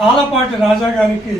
ఆలపాటి రాజా గారికి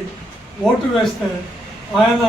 ఓటు వేస్తే ఆయన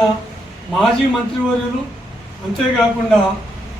మాజీ మంత్రివర్యులు అంతేకాకుండా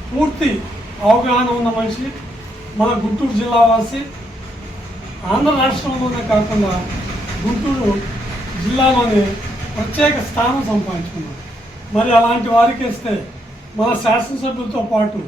పూర్తి అవగాహన ఉన్న మనిషి మన గుంటూరు జిల్లా వాసి ఆంధ్ర రాష్ట్రంలోనే కాకుండా గుంటూరు జిల్లాలోనే ప్రత్యేక స్థానం సంపాదించుకున్నారు మరి అలాంటి వారికి ఇస్తే మన శాసనసభ్యులతో పాటు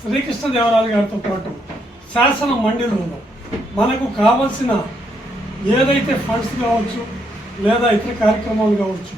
శ్రీకృష్ణదేవరాయలు గారితో పాటు శాసన మండలిలో మనకు కావలసిన ఏదైతే ఫండ్స్ కావచ్చు లేదా ఇతర కార్యక్రమాలు కావచ్చు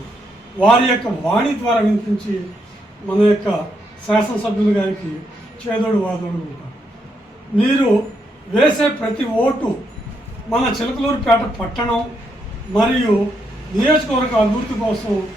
వారి యొక్క వాణి ద్వారా వినిపించి మన యొక్క శాసనసభ్యులు గారికి చేదోడు వాదోడు ఉంటారు. మీరు వేసే ప్రతి ఓటు మన చిలకలూరుపేట పట్టణం మరియు నియోజకవర్గ అభివృద్ధి కోసం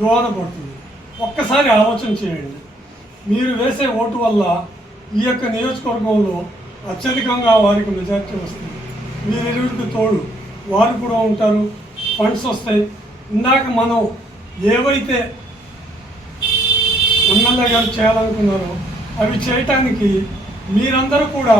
దోహదపడుతుంది. ఒక్కసారి ఆలోచన చేయండి. మీరు వేసే ఓటు వల్ల ఈ యొక్క నియోజకవర్గంలో అత్యధికంగా వారికి మెజార్టీ వస్తుంది. మీరు మీరిరువురికి తోడు వారు కూడా ఉంటారు ఫండ్స్ వస్తాయి. ఇందాక మనం ఏవైతే ఎమ్మెల్యే గారు చేయాలనుకున్నారో అవి చేయటానికి మీరందరూ కూడా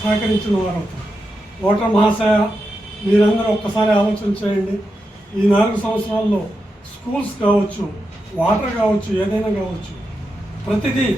సహకరించిన వారు అవుతారు. ఓటర్ మహాశయ మీరందరూ ఒక్కసారి ఆలోచన చేయండి. ఈ నాలుగు సంవత్సరాల్లో స్కూల్స్ కావచ్చు వాటర్ కావచ్చు ఏదైనా కావచ్చు ప్రతిదీ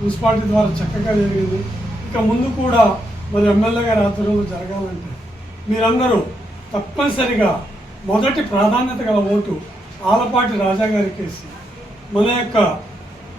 మున్సిపాలిటీ ద్వారా చక్కగా జరిగింది. ఇక ముందు కూడా మరి ఎమ్మెల్యే గారి ఆధ్వర్యంలో జరగాలంటే మీరందరూ తప్పనిసరిగా మొదటి ప్రాధాన్యత గల ఓటు ఆలపాటి రాజా గారికి వేసి మన యొక్క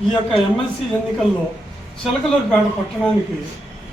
ఈ యొక్క ఎమ్మెల్సీ ఎన్నికల్లో చిలకలూరుపేట పట్టణానికి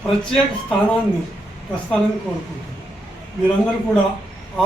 ప్రత్యేక స్థానాన్ని తెస్తానని కోరుకుంటున్నాను మీరందరూ కూడా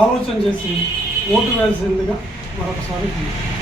ఆలోచన చేసి ఓటు వేసిందిగా మరొకసారి కోరుకుంటున్నాను.